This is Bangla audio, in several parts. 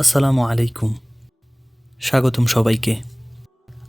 আসসালামু আলাইকুম। স্বাগতম সবাইকে।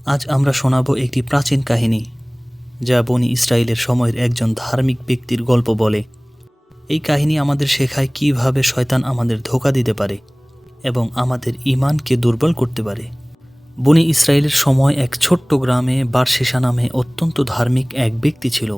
আজ আমরা শোনাব একটি প্রাচীন কাহিনী, যা বনি ইসরায়েলের সময়ের একজন ধার্মিক ব্যক্তির গল্প বলে। এই কাহিনী আমাদের শেখায় কীভাবে শয়তান আমাদের ধোকা দিতে পারে এবং আমাদের ইমানকে দুর্বল করতে পারে। বনি ইসরায়েলের সময় এক ছোট্ট গ্রামে বারশেষা নামে অত্যন্ত ধার্মিক এক ব্যক্তি ছিল।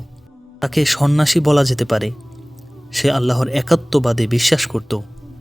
তাকে সন্ন্যাসী বলা যেতে পারে। সে আল্লাহর একাত্মবাদে বিশ্বাস করত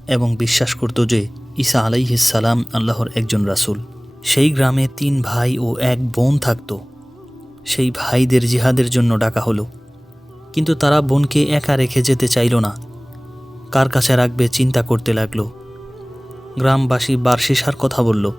এবং বিশ্বাস করত যে ঈসা আলাইহিসালাম আল্লাহর একজন রাসূল। সেই গ্রামে তিন ভাই ও এক বোন থাকত। সেই ভাইদের জিহাদের জন্য ডাকা হলো। কিন্তু তারা বোনকে একা রেখে যেতে চাইল না। কার কাছে রাখবে চিন্তা করতে লাগল। গ্রামবাসী বার্ষিসার কথা বলল,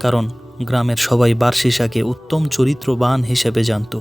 কারণ গ্রামের সবাই বার্ষিসাকে উত্তম চরিত্রবান হিসেবে জানত।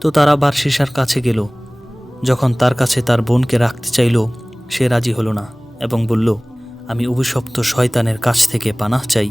তো তারা বার্ষিসার কাছে গেল। যখন তার কাছে তার বোনকে রাখতে চাইল, সে রাজি হলো না এবং বলল আমি অভিশপ্ত শয়তানের কাছ থেকে পানাহ চাই,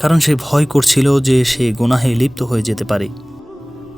কারণ সে ভয় করছিল যে সে গুনাহে লিপ্ত হয়ে যেতে পারে।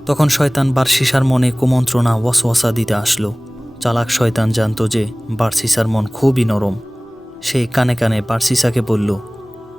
তখন শয়তান বার্ষিসার মনে কুমন্ত্রণা ওয়াসওয়াসা দিতে আসলো। চালাক শয়তান জানতো যে বার্সিসার মন খুবই নরম। সে কানে কানে বার্সিসাকে বলল,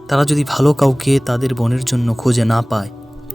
তারা যদি ভালো কাউকে তাদের বোনের জন্য খুঁজে না পায়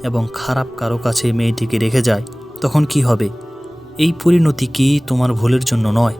এবং খারাপ কারও কাছে মেয়েটিকে রেখে যায়, তখন কি হবে? এই পরিণতি কি তোমার ভুলের জন্য নয়?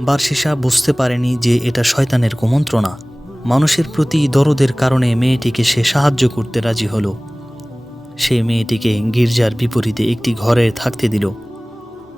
বার্ষিসা বুঝতে পারেনি যে এটা শয়তানের কুমন্ত্রণা। মানুষের প্রতি দরদের কারণে মেয়েটিকে সে সাহায্য করতে রাজি হলো। সে মেয়েটিকে গির্জার বিপরীতে একটি ঘরে থাকতে দিল।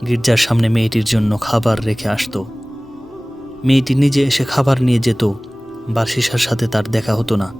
গির্জার সামনে মেয়েটির জন্য খাবার রেখে আসতো। মেয়েটি নিজে এসে খাবার নিয়ে যেত। বার্ষিসার সাথে তার দেখা হতো না।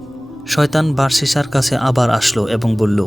শয়তান বার্ষিসার কাছে আবার আসলো এবং বলল,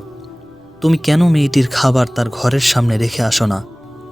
তুমি কেন মেয়েটির খাবার তার ঘরের সামনে রেখে আসো না?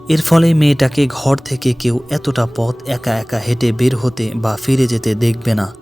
এর ফলে মেয়েটাকে ঘর থেকে কেউ এতটা পথ একা একা হেঁটে বের হতে বা ফিরে যেতে দেখবে না।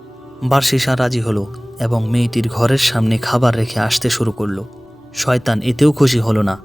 বার্ষিসা রাজি হলো এবং মেয়েটির ঘরের সামনে খাবার রেখে আসতে শুরু করল। শয়তান এতেও খুশি হলো না।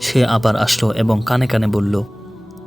সে আবার আসলো এবং কানে কানে বলল,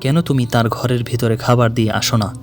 কেন তুমি তার ঘরের ভিতরে খাবার দিয়ে আসো না?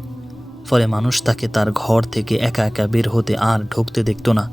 ফলে মানুষ তাকে তার ঘর থেকে একা একা বের হতে আর ঢুকতে দেখতো না।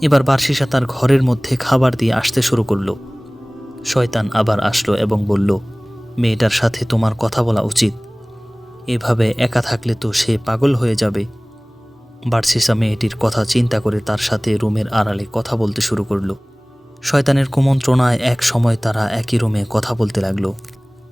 এবার বার্ষিসা তার ঘরের মধ্যে খাবার দিয়ে আসতে শুরু করল। শয়তান আবার আসলো এবং বলল মেয়েটার সাথে তোমার কথা বলা উচিত। এভাবে একা থাকলে তো সে পাগল হয়ে যাবে। বার্সিসা মেয়েটির কথা চিন্তা করে তার সাথে রুমের আড়ালে কথা বলতে শুরু করল। শয়তানের কুমন্ত্রণায় এক সময় তারা একই রুমে কথা বলতে লাগল।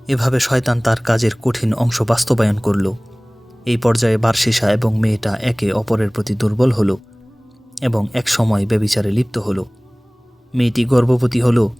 এভাবে শয়তান তার কাজের কঠিন অংশ বাস্তবায়ন করল। এই পর্যায়ে বার্ষিসা এবং মেয়েটা একে অপরের প্রতি দুর্বল হলো এবং এক সময় বেবিচারে লিপ্ত হলো। মেয়েটি গর্ভবতী হলো,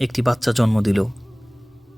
একটি বাচ্চা জন্ম দিল।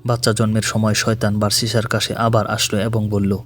বাচ্চা জন্মের সময় শয়তান বার্সিসার কাছে আবার আসলো এবং বলল,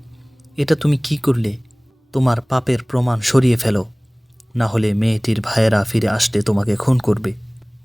এটা তুমি কি করলে? তোমার পাপের প্রমাণ সরিয়ে ফেলো। না হলে মেয়েটির ভাইয়েরা ফিরে আসলে তোমাকে খুন করবে।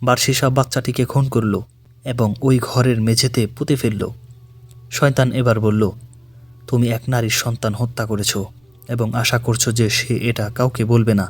বার্সিসা বাচ্চাটিকে খুন করল এবং ওই ঘরের মেঝেতে পুঁতে ফেলল। শয়তান এবার বলল, তুমি এক নারীর সন্তান হত্যা করেছ এবং আশা করছ যে সে এটা কাউকে বলবে না।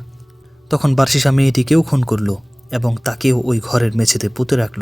তখন বার্সিসা মেয়েটিকেও খুন করল এবং তাকেও ওই ঘরের মেঝেতে পুঁতে রাখল।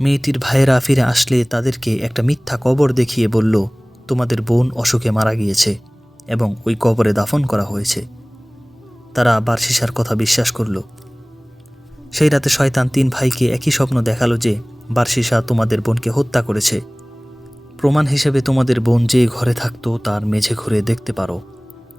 মেয়েটির ভাইয়েরা ফিরে আসলে তাদেরকে একটা মিথ্যা কবর দেখিয়ে বলল, তোমাদের বোন অসুখে মারা গিয়েছে এবং ওই কবরে দাফন করা হয়েছে। তারা বার্সিসার কথা বিশ্বাস করল। সেই রাতে শয়তান তিন ভাইকে একই স্বপ্ন দেখাল যে বার্ষিসা তোমাদের বোনকে হত্যা করেছে। প্রমাণ হিসেবে তোমাদের বোন যে ঘরে থাকতো তার মেঝে ঘুরে দেখতে পারো।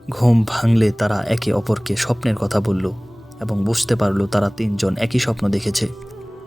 ঘুম ভাঙলে তারা একে অপরকে স্বপ্নের কথা বলল এবং বুঝতে পারল তারা তিনজন একই স্বপ্ন দেখেছে।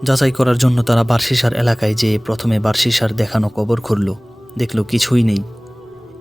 যাচাই করার জন্য তারা বার্ষিসার এলাকায় যেয়ে প্রথমে বার্ষিসার দেখানো কবর খুলল দেখল কিছুই নেই।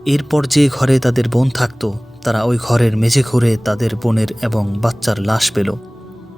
এরপর যে ঘরে তাদের বোন থাকত, তারা ওই ঘরের মেঝে ঘুরে তাদের বোনের এবং বাচ্চার লাশ পেল।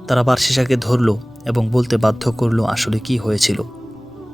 তারা বার্ষিসাকে ধরল এবং বলতে বাধ্য করল আসলে কি হয়েছিল।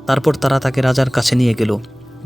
তারপর তারা তাকে রাজার কাছে নিয়ে গেল।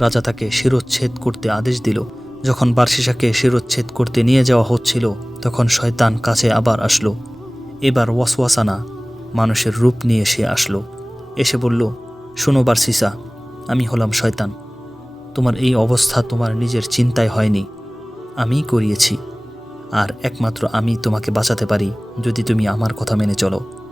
রাজা তাকে শিরোচ্ছেদ করতে আদেশ দিল। যখন বার্ষিসাকে শিরোচ্ছেদ করতে নিয়ে যাওয়া হচ্ছিল, তখন শয়তান কাছে আবার আসলো। এবার ওয়াসওয়াসানা মানুষের রূপ নিয়ে সে আসলো। এসে বলল, শোনো বার্সিসা, আমি হলাম শয়তান। তোমার এই অবস্থা তোমার নিজের চিন্তায় হয়নি। আমিই করিয়েছি। আর একমাত্র আমি তোমাকে বাঁচাতে পারি যদি তুমি আমার কথা মেনে চলো।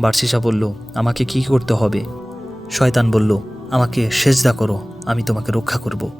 বার্সিসা বলল, আমাকে কি করতে হবে? শয়তান বলল, আমাকে সেজদা করো, আমি তোমাকে রক্ষা করব।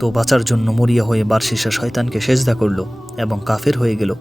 তো বাঁচার জন্য মরিয়া হয়ে বার্সিসা শয়তানকে সেজদা করল এবং কাফের হয়ে গেল।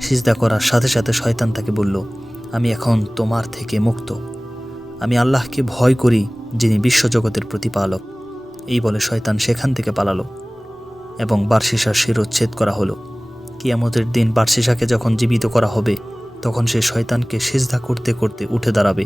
সিজদা করার সাথে সাথে শয়তান তাকে বলল আমি এখন তোমার থেকে মুক্ত। আমি আল্লাহকে ভয় করি, যিনি বিশ্বজগতের প্রতিপালক। এই বলে শয়তান সেখান থেকে পালালো এবং বার্ষিসার শিরোচ্ছেদ করা হলো। কিয়ামতের দিন বার্ষিসাকে যখন জীবিত করা হবে, তখন সে শয়তানকে সেজদা করতে করতে উঠে দাঁড়াবে।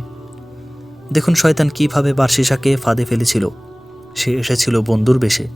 দেখুন শয়তান কীভাবে বার্ষিসাকে ফাঁদে ফেলেছিল। সে এসেছিল বন্ধুর বেশে।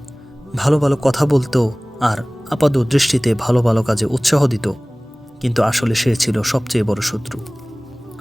ভালো ভালো কথা বলতো আর আপাত দৃষ্টিতে ভালো ভালো কাজে উৎসাহ দিত। কিন্তু আসলে সে ছিল সবচেয়ে বড় শত্রু।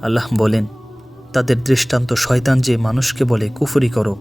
আল্লাহ বলেন, তাদের দৃষ্টান্ত শয়তান যে মানুষকে বলে কুফরি করো,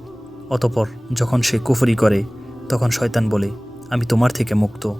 অতপর যখন সে কুফরি করে, তখন শয়তান বলে, আমি তোমার থেকে মুক্ত,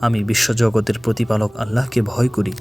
আমি বিশ্বজগতের প্রতিপালক আল্লাহকে ভয় করি।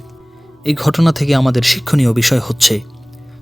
এই ঘটনা থেকে আমাদের শিক্ষণীয় বিষয় হচ্ছে,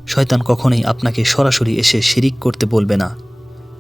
শয়তান কখনোই আপনাকে সরাসরি এসে শিরিক করতে বলবে না।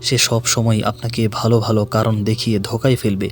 সে সব সময় আপনাকে ভালো ভালো কারণ দেখিয়ে ধোকায় ফেলবে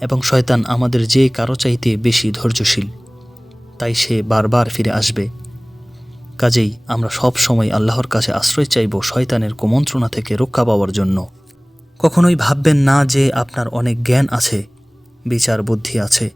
এবং শয়তান আমাদের যে কারও চাইতে বেশি ধৈর্যশীল, তাই সে বারবার ফিরে আসবে। কাজেই আমরা সব সময় আল্লাহর কাছে আশ্রয় চাইব শয়তানের কুমন্ত্রণা থেকে রক্ষা পাওয়ার জন্য। কখনোই ভাববেন না যে আপনার অনেক জ্ঞান আছে, বিচার বুদ্ধি আছে।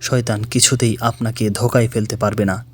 শয়তান কিছুতেই আপনাকে ধোকায় ফেলতে পারবে না।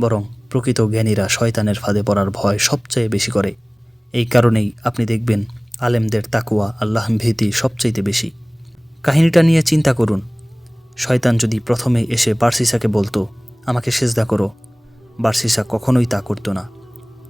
বরং প্রকৃত জ্ঞানীরা শয়তানের ফাঁদে পড়ার ভয় সবচেয়ে বেশি করে। এই কারণেই আপনি দেখবেন আলেমদের তাকুয়া আল্লাহ ভীতি সবচাইতে বেশি। কাহিনীটা নিয়ে চিন্তা করুন। শয়তান যদি প্রথমে এসে পার্সিসাকে বলতো, আমাকে সেজদা করো। বার্সিসা কখনোই তা করতো না।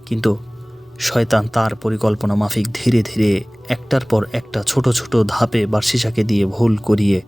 কিন্তু শয়তান তার পরিকল্পনা মাফিক ধীরে ধীরে একটার পর একটা ছোট ছোট ধাপে বার্সিসাকে দিয়ে ভুল করিয়ে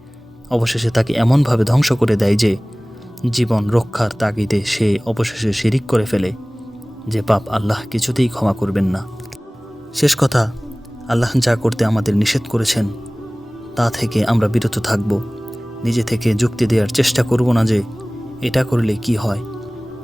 অবশেষে তাকে এমনভাবে ধ্বংস করে দেয় যে জীবন রক্ষার তাগিদে সে অবশেষে শিরিক করে ফেলে যে পাপ আল্লাহ কিছুতেই ক্ষমা করবেন না। শেষ কথা, আল্লাহ যা করতে আমাদের নিষেধ করেছেন, তা থেকে আমরা বিরত থাকব। নিজে থেকে যুক্তি দেওয়ার চেষ্টা করব না যে এটা করলে কি হয়।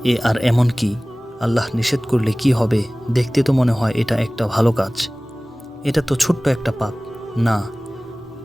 এ আর এমন কি? আল্লাহ নিষেধ করলে কি হবে? দেখতে তো মনে হয় এটা একটা ভালো কাজ। এটা তো ছোট্ট একটা পাপ। না,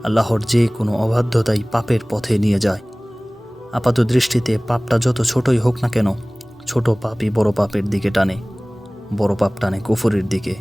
আল্লাহর যে কোনো অবাধ্যতাই পাপের পথে নিয়ে যায়। আপাত দৃষ্টিতে পাপটা যত ছোটই হোক না কেন, ছোট পাপই বড় পাপের দিকে টানে, বড় পাপ টানে কুফুরের দিকে।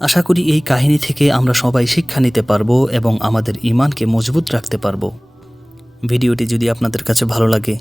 আশা করি এই কাহিনী থেকে আমরা সবাই শিক্ষা নিতে পারব এবং আমাদের ইমানকে মজবুত রাখতে পারব। ভিডিওটি যদি আপনাদের কাছে ভালো লাগে,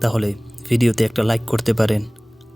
তাহলে ভিডিওতে একটা লাইক করতে পারেন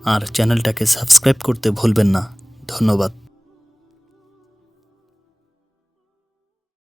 আর চ্যানেলটাকে সাবস্ক্রাইব করতে ভুলবেন না। ধন্যবাদ।